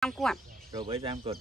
30គាត់ត្រូវបី30គាត់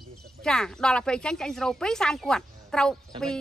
ចាដល់ទៅពេលចាញ់ចាញ់0 2 30គាត់ត្រូវពី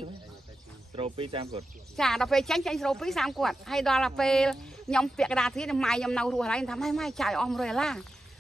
ត្រូវពី30គាត់ចាដល់ពេលចាញ់ចាញ់0 2 30គាត់ហើយដល់ទៅពេលខ្ញុំពាក់កណ្ដាលទៀតម៉ែខ្ញុំនៅរស់ហើយថាម៉ែម៉ែចាយអស់100ដុល្លារ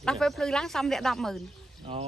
ដល់ពេលភ្លឺឡើងសំលាក់100000អូ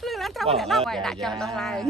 ភ្លឺឡើងត្រូវលាក់10ហើយដាក់ចោលដល់ឡើង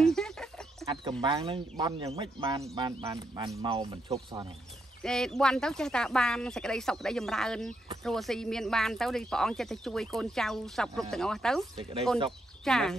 អាត់កំបាំងនឹងបន់យ៉ាងម៉េចបានបានបានបានមកមិនឈប់សោះហ្នឹង ទេបន់ទៅចេះតែបានសេចក្តីសុខក្តីចម្រើនរស់ស៊ីមានបានទៅដូចព្រះអង្គចិត្តទៅជួយកូនចៅសពគ្រប់ទាំងអស់ទៅសេចក្តីកូនសុខចាហ្នឹង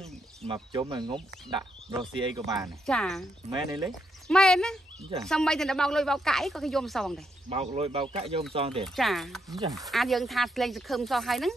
មកជុំឲ្យងប់ដាក់រស់ស៊ីអីក៏បានដែរចាមែនទេលេមែនណាអញ្ចឹងសម្បីតែបោកលុយបោកកាក់អីក៏គេយំសងដែរបោកលុយបោកកាក់យកមិនសងទេចាអញ្ចឹងអាចយើងថាស្លេងសង្ឃឹមសោះហើយហ្នឹង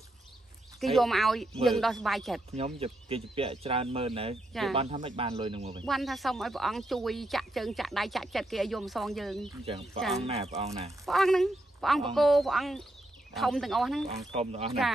គេយកមកឲ្យយើងដល់សុបាយចិត្តខ្ញុំជាគេជាពាក់ច្រើនម៉ឺនដែរចាគេបានថាម៉េចបានលុយនឹងមកវិញវ៉ាន់ថាសូមឲ្យព្រះអង្គជួយចាក់ជើងចាក់ដៃចាក់ចិត្តគេឲ្យយំសងយើងអញ្ចឹងព្រះចាអង្គណាព្រះអង្គណាព្រះអង្គហ្នឹងព្រះអង្គបកគោព្រះអង្គធំទាំងអស់ហ្នឹងព្រះអង្គធំទាំងអស់ណាចា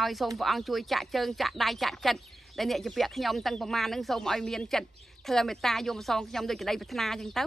ឲ្យសូមព្រះអង្គជួយចាក់ជើងចាក់ដៃចាក់ចិត្តដែលអ្នកជាពាក្យខ្ញុំទាំងប្រមាណហ្នឹងសូមឲ្យមានចិត្តធ្វើឲ្យមេត្តាយំសងខ្ញុំដូចក្តីប្រាថ្នាអញ្ចឹងទៅ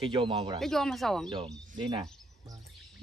គេយកមកប្រាគេយកមកសងយកឌីណា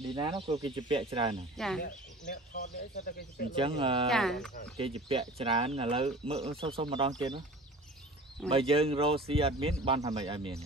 ឌីណានោះក៏គេជាពាក់ច្រើនណាស់ចា អញ្ចឹងអឺចាគេជាពាក់ច្រើនឥឡូវមើលសុំសុំម្ដងទៀតនោះបើយើងរកស៊ីអត់មានបានថាម៉េចឲ្យមាន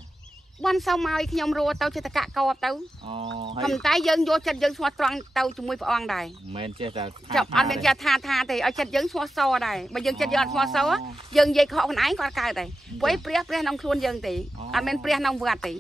វ៉ាន់សូមឲ្យខ្ញុំរួទៅចិត្តកៈកបទៅអូហើប៉ុយន្តែយើងយកចិត្តយើងស្មោះត្រង់ទៅជាមួយព្រះអង្គដែរមិនមែនចេះតែចាប់អត់មានចេះថាថាទេឲ្យចិត្តយើងស្មោះសរដែរបើយើងចិត្តយើងអត់ស្មោះសរយើងនិយាយខកខ្លួនឯងក៏អត់កើតដែរព្រោះឯងព្រះព្រះក្នុងខ្លួនយើងទេអត់មានព្រះក្នុងវត្តទេ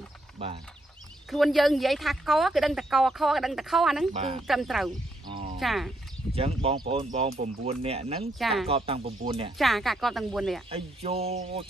បាទខ្លួនយើងនិយាយថាកគឺដឹងតែកខគឺដឹងតែខអាហ្នឹងបាទគឺត្រឹមត្រូវអូ ចាអញ្ចឹងបងប្អូនបង9នាក់ហ្នឹងចាកាត់កប់តាំង9នាក់ចាកាកតទាំង4នេះអាយ៉ូ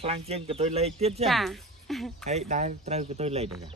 ខ្លាំងជាងកតុយលេខទៀតចឹងចាហើយដែលត្រូវកតុយលេខដែរ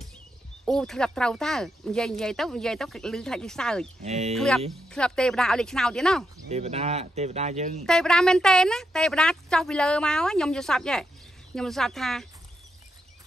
អូធ្លាប់ត្រូវតើនិយាយនិយាយទៅនិយាយទៅលឺខ្លាចគេសើចអេធ្លាប់ធ្លាប់ទេវតាឲ្យលេខឆ្នោតទៀតណោះទេវតាទេវតាយើងទេវតាមែនតេណាទេវតាចុះពីលើមកខ្ញុំយល់សពចេះខ្ញុំសពថា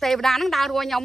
ទេវតាហ្នឹងដើររួចខ្ញុំ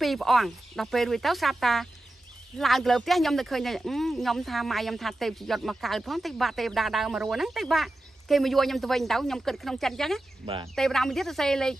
ពីរព្រះអង្គដល់ពេលរួចទៅស្រាប់តា ឡើងទៅលើផ្ទះខ្ញុំទៅឃើញថាអឺខ្ញុំថាម៉ែខ្ញុំថាទេពយុទ្ធមកកើតផងទេវតាទេវតាដើរមករួចហ្នឹងទេវតាគេមកយកខ្ញុំទៅវិញទៅខ្ញុំគិតក្នុងចិត្តអញ្ចឹងណាបាទទេវតាមួយទៀតទៅសេលេខ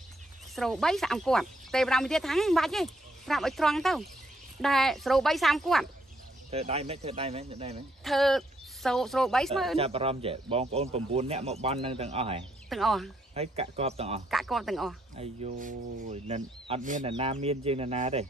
ស្រោ3 30គាត់ទេវតាមួយទៀតថាមិនបាច់ទេប្រាប់ឲ្យត្រង់ទៅដែលស្រោ3 30គាត់ធ្វើដៃមិនធ្វើដៃមិនធ្វើដៃមិនធ្វើស្រោស្រោ3ស្មើចាប់អារម្មណ៍ចេះបងប្អូន9នាក់មកបន់នឹងទាំងអស់ហើយទាំងអស់ហើយកាក់កប់ទាំងអស់កាក់គាត់ទាំងអស់អាយ៉ូនឹងអត់មានអ្នកណាមានជាងអ្នកណាទេ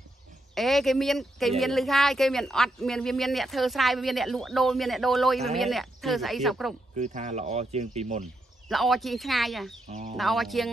អេគេមានគេមានលឺហើយគេមានអត់មានវាមានអ្នកធ្វើស្រែវាមានអ្នកលក់ដូរមានអ្នកដូរលុយវាមានអ្នកធ្វើស្អីសពគ្រប់គឺថាល្អជាងពីមុនល្អជាងឆ្ងាយហ่ะអូល្អជាង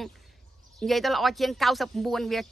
និយាយទៅល្អជាង99វា99%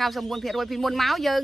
99%ពីមុនមកយើង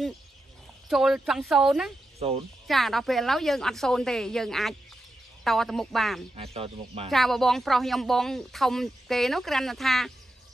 ចូលចង់សូនណាសូនចាដល់ពេលឥឡូវយើងអត់សូនទេយើងអាចតទៅមុខបានអាចតទៅមុខបានចាបើបងប្រុសខ្ញុំបងធំគេនោះគ្រាន់តែថា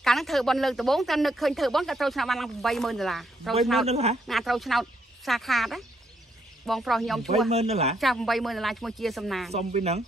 កាលហ្នឹងធ្វើបន់លើកដំបូងតែនឹកឃើញធ្វើបន់ក៏ត្រូវឆ្នោតបានឡើង80000ដុល្លារត្រូវឆ្នោត80000ដុល្លារណាត្រូវឆ្នោតសាខាតណាបងប្រុសខ្ញុំឈ្មោះ80000ដុល្លារចា80000ដុល្លារឈ្មោះជាសំណាងសុំពីហ្នឹង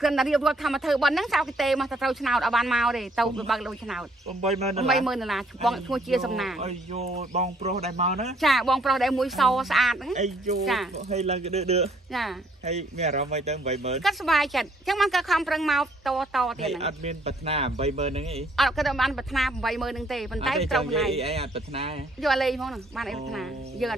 គ្រាន់តែរៀបរាប់ថាមកធ្វើបន់ហ្នឹងចៅគេទេមកតែត្រូវឆ្នោតឲ្យបានមកទេទៅបើកលុយឆ្នោត80000ដុល្លារ80000ដុល្លារបងឈ្មោះជាសំណាងអាយ៉ូបងប្រុសដែលមកណាចាបងប្រុសដែលមួយសស្អាតហ្នឹងអាយ៉ូចាហើយឡើងទៅដឺដឺចាហើយមានអារម្មណ៍អីទៅ80000គាត់សុបាយចិត្តអញ្ចឹងបានគាត់ខំប្រឹងមកតតទៀតហើយហ្នឹងអត់មានប្រាថ្នា80000ហ្នឹងអីអត់គាត់បានប្រាថ្នា80000ហ្នឹងទេប៉ុន្តែអត់ទេត្រូវចង់ណៃនិយាយអីអត់ប្រាថ្នាយកលេងផងហ្នឹងបានអីប្រាថ្នាយើងអ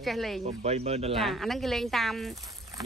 ត់ចេះលេង80000ដុល្លាចារអាហ្នឹងគេលេងតាម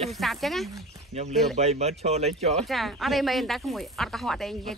ទូរស័ព្ទអញ្ចឹងណាខ្ញុំលឺ80000ឈរលេងចោលចាអត់អីមែនតែក្មួយអត់កុហកទេនិយាយ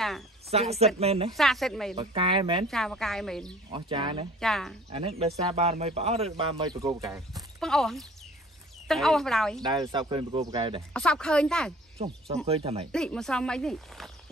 ចាស័ក្តិសិទ្ធិមែនណាសាសិទ្ធមែនបកែមែនចាបកាយមែនអស់ចាណាចាអានេះដោយសារបារមីព្រះអង្គឬបារមីបកោបកែពឹងអស់ទាំងអស់បដ ாய் ដែលសោកឃើញបកោបកែដែរអត់សោបឃើញតើចុះសោកឃើញថាម៉េចនេះមកស្រមអីនេះ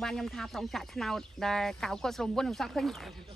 បានខ្ញុំថាប្រងចាក់ឆ្នោតដែលកៅគាត់ស្រមមុនខ្ញុំសោបឃើញ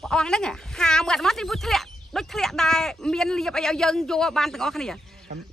ព្រះអង្គហ្នឹងហាមើលមកទីពុះធ្លាក់ដូចធ្លាក់ដែលមានលៀបអីឲ្យយើងយកបានទាំងអស់គ្នា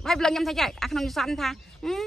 ហើយព្រលឹងខ្ញុំថាចាអាក្នុងយសន្នថាហឹម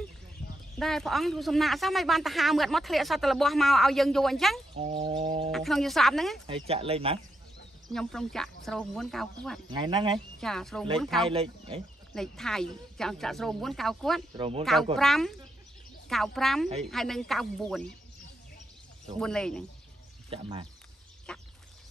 ដែលព្រះអង្គទូសំណាក់សោះមិនបានទៅហាមើលមកធ្លាក់សត្វរបស់មកឲ្យយើងយកអញ្ចឹងអូអាក្នុងយសន្នហ្នឹងហើយចាក់លេខណាខ្ញុំប្រងចាក់ស្រមមុនកៅគាត់ថ្ងៃហ្នឹងហ៎ចាស្រមលេមុខនថៃកៅលេខលេខអីលេខថៃចាក់ចាក់ស្រមមុនកៅគាត់រមូលកៅគាត់95 95ហើយហើយនឹង99 4លេខហ្នឹងចាក់មក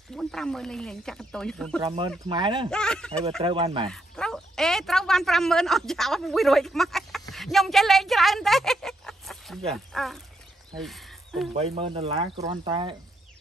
4 5ម៉ឺនលេខលេងចាក់កន្ទុយ400,000ខ្មែរណាហើយបើត្រូវបានបានត្រូវអេត្រូវបាន50000អស់ចាក់100ខ្មែរខ្ញុំចេះលេងច្រើនទេអញ្ចឹងអ่าហើយ80000ដុល្លារគ្រាន់តែ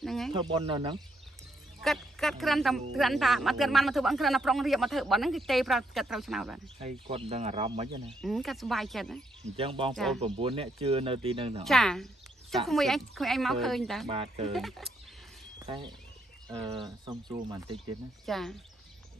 ហ្នឹងហើយធ្វើបុណ្យនៅហ្នឹងកាត់កាត់ក្រាន់តែក្រាន់តែមកគាត់បានមកធ្វើបងក្រាន់តែប្រុងរៀបមកធ្វើបងហ្នឹងគឺទេប្រកាត់ត្រូវឆ្នោតបានហើយគាត់មិនដឹងអារម្មណ៍មិនណាហឹមកាត់សុបាយចិត្តណាអញ្ចឹងបងប្អូន9នាក់ជឿនៅទីហ្នឹងទាំងអស់ចាចុះក្មួយអញក្មួយអញមកឃើញតាបាទឃើញតែ អឺសុំសួរបន្តិចទៀតណាចា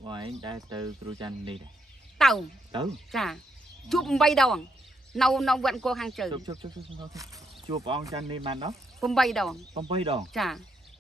បងឯងដែរទៅគ្រូច័ន្ទនេះដែរទៅទៅចាជួប8ដងនៅនៅវត្តអង្គរខាងជើងជប់ជប់ជប់ជប់ជប់ជួបព្រះអង្គច័ន្ទនេះបានដល់8ដង8ដងចា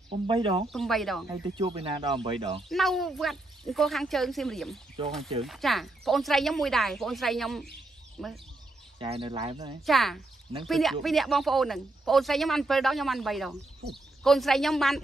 8ដង8ដងហើយទៅជួបឯណាដល់8ដងនៅវត្តអង្គរខាងជើងសៀមរាបចូលខាងជើងចាបងអូនស្រីខ្ញុំមួយដែរបងអូនស្រីខ្ញុំចាយនៅឡែមហ្នឹងចាហ្នឹងពីរនាក់ពីរនាក់បងប្អូនហ្នឹងបងអូនស្រីខ្ញុំបាន7ដងខ្ញុំបាន3ដងកូនស្រីខ្ញុំបាន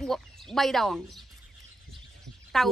3ដងទៅ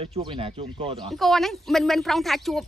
ទៅជួបឯណាជួបអង្គទាំងអស់អង្គរហ្នឹងមិនមិនប្រងថាជួប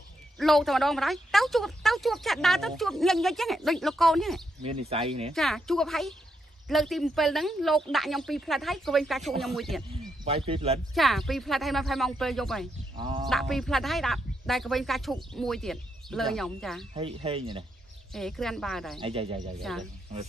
លោកតែម្ដងម្ដងទៅជួបទៅជួបចាក់ដើរទៅជួបញឹកញឹកចឹងដូចលោកកូនហ្នឹងមាននិស័យនេះចាជួបហើយលើកទី7ហ្នឹងលោកដាក់ខ្ញុំពីរផ្លែតហើយក៏វិញការជួបខ្ញុំមួយទៀតបាយពីផ្លិនចាពីរផ្លែតហើយមកផៃម៉ោង7យប់ហើយអូដាក់ពីរផ្លែតហើយដាក់ដែលក៏វិញការឈុកមួយទៀតលើខ្ញុំចាហេហេងនេះ អេក្រានបើដែរអាយយ៉ាយ៉ាយ៉ា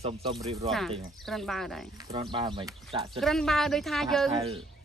សុំសុំរៀបរាប់ចាតិចក្រានបើដែរក្រនបានមិនសាក់សិទ្ធក្រានបើដោយថាយើង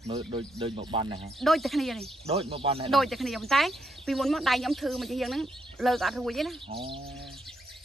មើលដូចដូចមកបន់ណាហ៎ដូចតែគ្នានេះដូចមកបន់ណាដូចតែគ្នាប៉ុន្តែពីមុនមកដៃខ្ញុំឈឺមកជាងហ្នឹងលើកអត់រួចទេណាអូ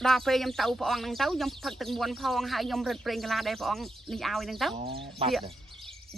ដល់ពេលខ្ញុំទៅព្រះអង្គហ្នឹងទៅខ្ញុំផឹកទឹកមួនផងហើយខ្ញុំរត់ប្រេងកាឡាដែលព្រះអង្គនេះឲ្យហ្នឹងទៅអូបាត់ដែរ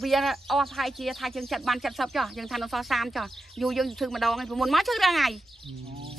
វាអស់ហើយជាថាយើងចិត្តបានចិត្តសពចុះយើងថានៅសល់30ចុះយូរយើងឈឺម្ដងហើយពីមុនមកឈឺរាល់ថ្ងៃ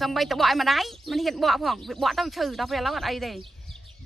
សំបីតបក់ឲ្យម្ដាយមិនហ៊ានបក់ផងវាបក់ទៅឈឺដល់ពេលឥឡូវអត់អីទេ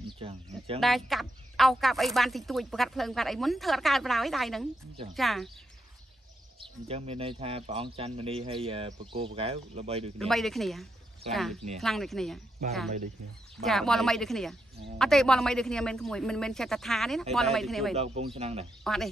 អញ្ចឹងអញ្ចឹងដែលកាប់អោកាប់អីបានតិចតួចប្រកាត់ភ្លើងប្រកាត់អីមុនធ្វើអត់កើតបណ្ដោយដៃហ្នឹងអញ្ចឹងចាអញ្ចឹងមានន័យថាព្រះអង្គច័ន្ទមនីហើយបកគោបកែវល្បីដូចគ្នាល្បីដូចគ្នាខ្លាំងដូចគ្នាខ្លាំងដូចគ្នាបាទចាមិនដូចគ្នាចាបលល្បីដូចគ្នាអត់ទេបលល្បីដូចគ្នាមិនក្មួយមិនមែនចិត្តតែថាទេណាបលល្បីដូចគ្នាមែមែននដល់កំពង់ឆ្នាំងដែរអត់ទេ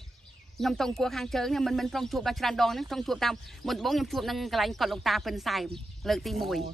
ខ្ញុំតង់គួរខាងជើងនេះមិនមិនប្រងជួបដល់ច្រើនដងហ្នឹងប្រងជួបតាមមុនដំបូងខ្ញុំជួបនឹងកន្លែងកត់លោកតាពិនសែមលើកទី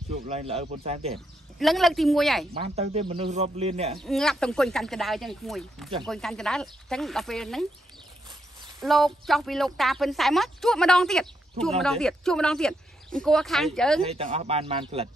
ជួបឡើងលើពុនសែនទេ1ឡើងលើកទី1ហើយបានទៅទេមនុស្សរាប់លានអ្នកងាប់តអង្គុយកាន់កណ្ដាលអញ្ចឹងក្មួយអញ្ចឹងអង្គុយកាន់កណ្ដាលអញ្ចឹងដល់ពេលហ្នឹងលោកចោះពីលោកតាពិនសែមមកជួបម្ដងទៀតជួបម្ដងទៀតជួបម្ដងទៀតអង្គរខាងជើងហើយទាំងអស់បានបានផ្លិត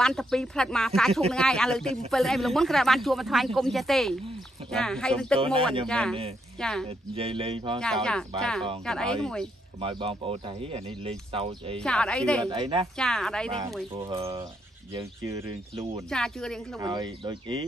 បានតែពីរផ្លិតមកការជុំហ្នឹងហើយអាលើកទី7ហ្នឹងឯងលោកមុនគ្រាន់តែបានជួបមកថ្វាយគុំចេះទេចាហើយនឹងទឹកមួនចាចានិយាយលេងផងចាសើចចាសប្បាយចាផងចាត់អីក្មួយកុំឲ្យបងប្អូនថាហីអានេះលេងសើចអីចាអត់អីទេអត់អីណាចាអត់អីទេក្មួយព្រោះយើងជឿរឿងខ្លួនចាជឿរៀងខ្លួនហើយដូចអ៊ី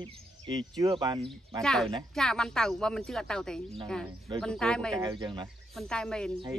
អ៊ីជឿបានបានចាទៅណាចាបានទៅបើមិនជឿអត់ទៅទេហ្នឹងចាហើយដូចប៉ុបន្កតែគោបមែនកែវអញ្ចឹងណាប៉ុន្តែមែនហើយ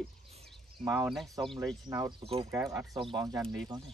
មកនេះសុំលេខឆ្នោតបកគោបកែវអត់សុំបងច័ន្ទនេះផងទេ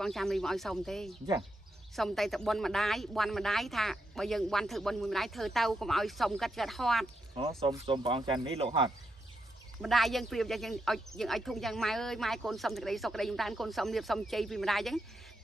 បងចាំនេះមកឲ្យសុំទេអញ្ចឹងសុំតែតែបនម្ដាយបនម្ដាយថាបើយើងបនធ្វើបនមួយម្ដាយធ្វើទៅកុំឲ្យសុំកាត់កាត់ហត់អូសុំសុំបងច័ន្ទនេះលោកហត់ម្ដាយយើងព្រៀបយ៉ាងយើងឲ្យយើងឲ្យធុំយ៉ាងម៉ែអើយម៉ែកូនសុំសេចក្តីសុខក្តីចម្រើនកូនសុំលៀបសុំជ័យពីម្ដាយអញ្ចឹង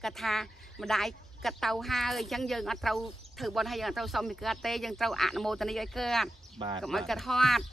គាត់ថាម្ដាយគាត់ទៅហើយអញ្ចឹងយើងអត់ត្រូវធ្វើបនឲ្យយើងអត់ត្រូវសុំពីគាត់ទេយើងត្រូវអនុមោទនីឲ្យគាត់បាទកុំឲ្យគាត់ហត់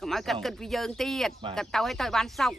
កុំឲ្យគាត់គិតពីយើងទៀតបាទគាត់ទៅឲ្យទៅបានសុខ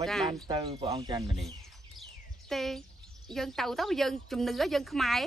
មិនចាបានទៅព្រះអង្គច័ន្ទមនីទេ យើងទៅទៅយើងជំនឿយើងខ្មែរ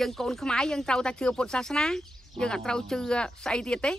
យើងកូនខ្មែរយើងត្រូវតែជឿពុទ្ធសាសនាយើងអត់ត្រូវជឿស្អីទៀតទេ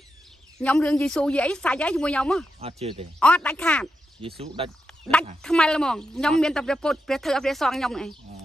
ខ្ញុំរឿងយេស៊ូយីអីសាច់អីជាមួយខ្ញុំហ៎អត់ជឿទេអត់ដាច់ខាតយេស៊ូដាច់ដាច់ថ្មិលហ្មងខ្ញុំមានតែព្រះពុទ្ធព្រះធើព្រះសង្ឃខ្ញុំហ្នឹងឯងអូ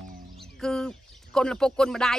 គឺគុណលពុកគុណម្ដាយ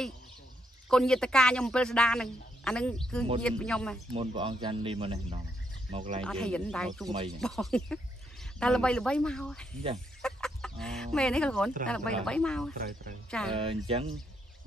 គុណញាតិកាខ្ញុំ7សដាហ្នឹងអាហ្នឹងគឺញាតិខ្ញុំហ្នឹងមុនព្រះអង្គច័ន្ទនេះមកនេះម្ដងមកកន្លែងអត់ហ៊ានដែរជួបថ្មីបងតែល្បីល្បីមកអញ្ចឹងអូ មែនទេកូនតែល្បីល្បីមកត្រូវត្រូវចាអឺអញ្ចឹង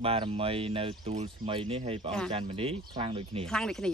បារមីនៅទូលស្មីនេះហើយព្រះអង្គច័ន្ទមនីខ្លាំងដូចគ្នាខ្លាំងដូចគ្នា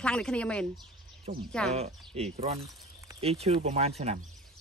ខ្លាំងដូចគ្នាមែនជុំចាអឺអ៊ីគ្រាន់អ៊ីឈឺប្រហែលឆ្នាំ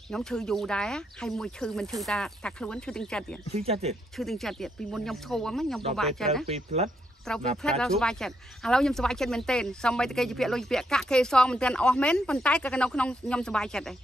ខ្ញុំឈឺយូរដែរហើយមួយឈឺមិនឈឺតាតាខ្លួនឈឺទាំងចិត្តទៀតឈឺចាស់ទៀតឈឺទាំងចិត្តទៀតពីមុនខ្ញុំឈរហ្នឹងខ្ញុំដពិល់បាពេលកចិត្តត្រូវណាពីផ្លិតត្រូវពីដល់ផ្លែតផ្កាដល់ជក់សុបាយចិត្តឥឡូវខ្ញុំសុបាយចិត្តមែនទែនសំបីតគេជាពាក្យលុយជាពាក្យកាក់គេសងមែនទែនអស់មែនប៉ុន្តែក៏នៅក្នុងខ្ញុំសុបាយចិត្តដែរ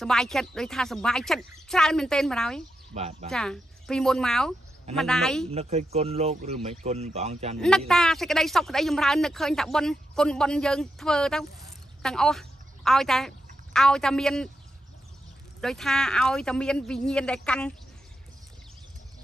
សុបាយចិត្តដូចថាសុបាយចិត្តច្រើនមែនទែនបណ្ដោយបាទបាទចាពីមុនមកអាហ្នឹងម្ដាយនឹកនឹកឃើញគុណលោកឬមិនគុណព្រះអង្គច័ន្ទមនីនឹកតាសេចក្តីសុខក្តីចម្រើននឹកឃើញតែបុណ្យគុណបុណ្យយើងធ្វើទៅទាំងអស់ឲ្យតែឲ្យតែមានដោយថាឲ្យតែមានវិញ្ញាណដែលកាន់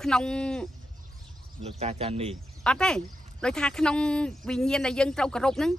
ក្នុងលោកតាច័ន្ទនេះអត់ទេដោយថាក្នុងវិញ្ញាណដែលយើងត្រូវគោរពហ្នឹង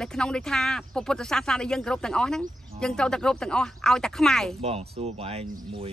ដែលក្នុងដូចថាពុទ្ធសាសនាដែលយើងគោរពទាំងអស់ហ្នឹង យើងត្រូវតែគោរពទាំងអស់ឲ្យតែខ្មែរបងសួរបងឯងមួយ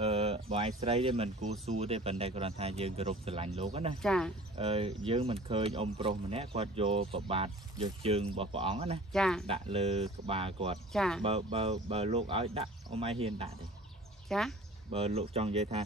អឺបងឯងស្រីទេមិនគូស៊ូទេប៉ុន្តែគ្រាន់ថាយើងគោរពស្រឡាញ់លោកណាចាអឺយើងមិនឃើញអ៊ំប្រុសម្នាក់គាត់យកប្របាទយកជើងរបស់ព្រះអង្គណាចាដាក់លើក្បាលគាត់ចាបើបើបើលោកឲ្យដាក់អ៊ំឯងហ៊ានដាក់ទេចាបើលោកចង់និយាយថា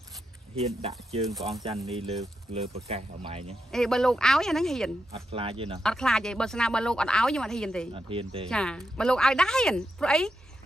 ហ៊ានដាក់ជើងព្រះអង្គច័ន្ទនេះលើលើប្រកេះអ៊ំឯងហ្នឹងអេបើលោកឲ្យអាហ្នឹងហ៊ានអត់ខ្លាចទេណាអត់ខ្លាចទេបើស្នាបើលោកអត់ឲ្យខ្ញុំអត់ហ៊ានទេអត់ហ៊ានទេចាបើលោកឲ្យដែរហ៊ានព្រោះអី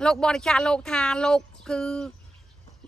លោកបរិច្ចាគលោកថាលោកគឺ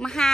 មហា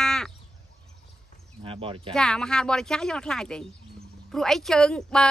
មហាបរិច្ចាគចាមហាបរិច្ចាគយើងអត់ខ្លាចទេព្រោះអីជើងបើ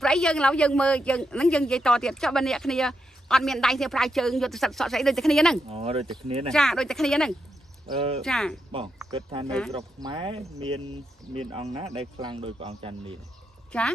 ព្រោះអីយើងឥឡូវយើងមើលយើងហ្នឹងយើងនិយាយតទៀតចុះបើអ្នកគ្នាអត់មានដៃគ្នាប្រើជើងយកទៅសិតសក់ស្អីដូចតែគ្នាហ្នឹងអូដូចតែគ្នាណាចាដូចតែគ្នាហ្នឹងអឺ ចាបងគិតថានៅចាស្រុកខ្មែរមានមានអង្គណាដែលខ្លាំងដោយព្រះអង្គច័ន្ទនេះចា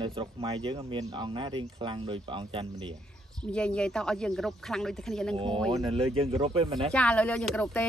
នៅស្រុកខ្មែរយើងមានអង្គណារៀងខ្លាំងដោយព្រះអង្គច័ន្ទម្នាក់និយាយនិយាយទៅឲ្យយើងគ្រប់ខ្លាំងដូចតែគ្នាហ្នឹងគួយអូនៅលើយើងគោរពទេមែនទេចាលើលើយើងគ្រប់ទេ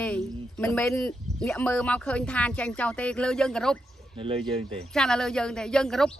មិនមែនអ្នកមើលមកឃើញថាចាញ់ចោលទេលើយើងគ្រប់នៅលើយើងទេចាលើលើយើងទេយើងគ្រប់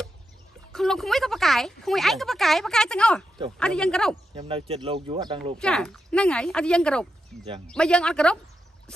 ក្នុងក្មួយក៏ប្រកែក្មួយឯងក៏ប្រកែប្រកែទាំងអស់ចុះអត់យើងគ្រប់ខ្ញុំនៅចិត្តលោកយូរអត់ដឹងលោកចាហ្នឹងហើយអត់យើងគ្រប់អញ្ចឹងបើយើងអត់គ្រប់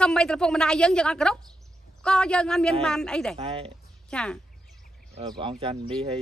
សំបីត្រពុកម្ដាយយើងយើងអត់គ្រប់ក៏យើងអត់មានបានអីដែរតែចាអឺព្រះអង្គច័ន្ទនេះឲ្យ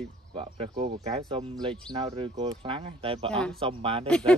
ព្រះគោប្រកែសុំលេខឆ្នោតឬគោលខ្លាំងណាតែព្រះអង្គសុំបានទេទៅ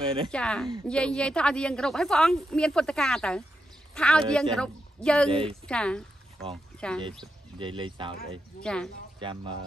មែនទេចានិយាយនិយាយទៅឲ្យយើងគ្រប់ហើយព្រះអង្គមានពុទ្ធកាទៅថាឲ្យយើងគ្រប់យើងចាបងចានិយាយនិយាយលេខសោតអីចាចាំអឺ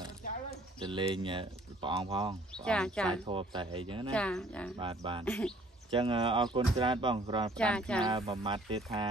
ទៅលេងអឺព្រះអង្គផងព្រះចាអង្គចាឆ្លើយធម៌តែអីចឹងណាចាចាបាទបាទអញ្ចឹងអឺអរគុណច្រើនបងគ្រាន់ចាផ្ដាំចាផ្ញើមួយម៉ាត់ទៀតថា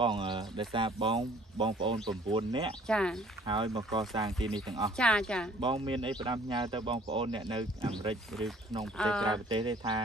បងអឺដោយសារបងបងប្អូន9នាក់ចាហើយមកកសាងទីនេះទាំងអស់ចាចាបងមានអីផ្ដាំផ្ញើទៅបងប្អូនអ្នកនៅអាមេរិកឬក្នុងប្រទេសអឺក្រៅប្រទេសទេថា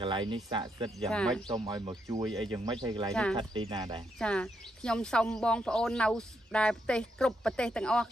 កន្លែងនេះស័ក្តិសិទ្ធិយ៉ាងចាម៉េចសូមឲ្យមកជួយអីយ៉ាងម៉េចហើយកន្លែងនេះចាស្ថិតទីណាដែរចាខ្ញុំសូមបងប្អូននៅដែលប្រទេសគ្រប់ប្រទេសទាំងអស់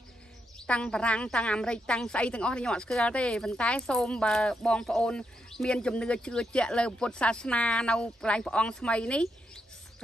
តាំងបារាំងតាំងអាមេរិកតាំងស្អីទាំងអស់ខ្ញុំអត់ស្គាល់ទេប៉ុន្តែសូមបើបងប្អូន មានជំនឿជឿជាក់លើពុទ្ធសាសនានៅកន្លែងព្រះអង្គថ្មីនេះ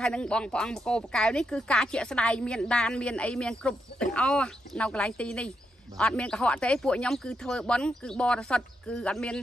ហើយនឹងបងព្រះអង្គបកោបកែវនេះគឺការជាក់ស្ដែងមានដានមានអីមានគ្រប់ទាំងអស់នៅកន្លែងទីនេះអត់មានកុហកទេពួកខ្ញុំគឺធ្វើបន់គឺបរិសុទ្ធគឺអត់មាន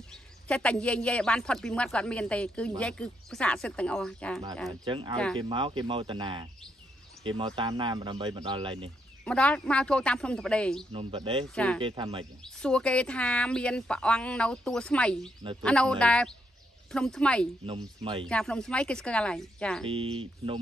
ចេះតែនិយាយនិយាយឲ្យបានផុតពីមាត់ក៏អត់មានទេគឺនិយាយគឺភាសាសិទ្ធទាំងអស់ចាបាទចាអញ្ចឹងឲ្យចាគេមកគេមកតាណាគេមកតាមណាដើម្បីមកដល់កន្លែងនេះ មកដល់មកចូលតាមភ្នំត្បដេនំប្រទេសចាគឺគេថាម៉េចសួរគេថាមានព្រះអង្គនៅទួលស្មៃនៅទូអានៅដែលភ្នំថ្មីនំស្មីចាភ្នំថ្មីគេស្គាល់ហើយចាពីភ្នំ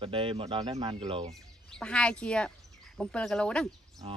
ប្រទេសមកដល់នេះប៉ុន្មានគីឡូប្រហែលជា7គីឡូហ្នឹង អូ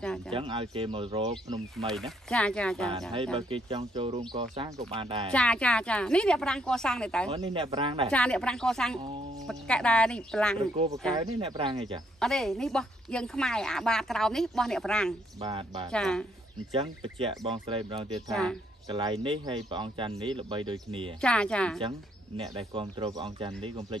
ចាអញ្ចឹងឲ្យគេមករកភ្នំស្មីណាចាចាចាបាទចាហើយបើគេចង់ចូលរួមកសាងក៏បានដែរចាចាចានេះអ្នកប្រាំងកសាងនេះទៅអូនេះអ្នកប្រាំងដែរចាអ្នកប្រាំងកសាងអូបកកដែរនេះប្រាំងប្រគោប្រកែវនេះអ្នកប្រាំងអីចាអត់ទេនេះបោះយើងខ្មែរអាបាតក្រោមនេះបោះអ្នកប្រាំងបាទបាទចាបាទអញ្ចឹងបញ្ជាក់បងស្រីម្ដងទៀតថាចាកន្លែងនេះហើយព្រះអង្គច័ន្ទនេះល្បីដូចគ្នាចាចាអញ្ចឹងអ្នកដែលគ្រប់គ្រងព្រះអង្គច័ន្ទនេះកុំភ្លេច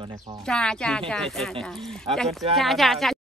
មកនេះផងចាចាចាចាចាអរគុណច្រើនចាបងចាអរចា